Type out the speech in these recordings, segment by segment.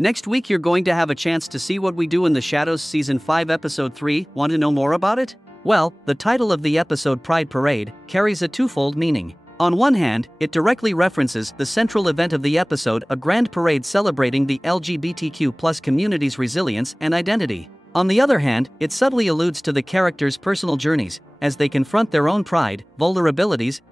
Next week, you're going to have a chance to see what we do in the Shadows Season 5, Episode 3. Want to know more about it? Well, the title of the episode Pride Parade carries a twofold meaning. On one hand, it directly references the central event of the episode, a grand parade celebrating the LGBTQ community's resilience and identity. On the other hand, it subtly alludes to the characters' personal journeys as they confront their own pride, vulnerabilities,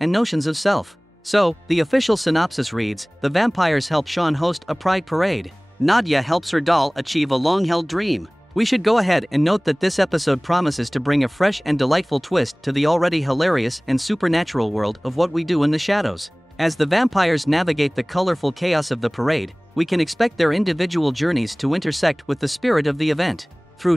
and notions of self. So, the official synopsis reads The vampires help Sean host a pride parade. Nadja helps her doll achieve a long held dream. We should go ahead and note that this episode promises to bring a fresh and delightful twist to the already hilarious and supernatural world of what we do in the shadows. As the vampires navigate the colorful chaos of the parade, we can expect their individual journeys to intersect with the spirit of the event. Through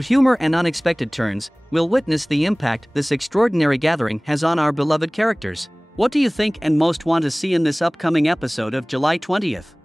humor and unexpected turns, we'll witness the impact this extraordinary gathering has on our beloved characters. What do you think and most want to see in this upcoming episode of July 20th?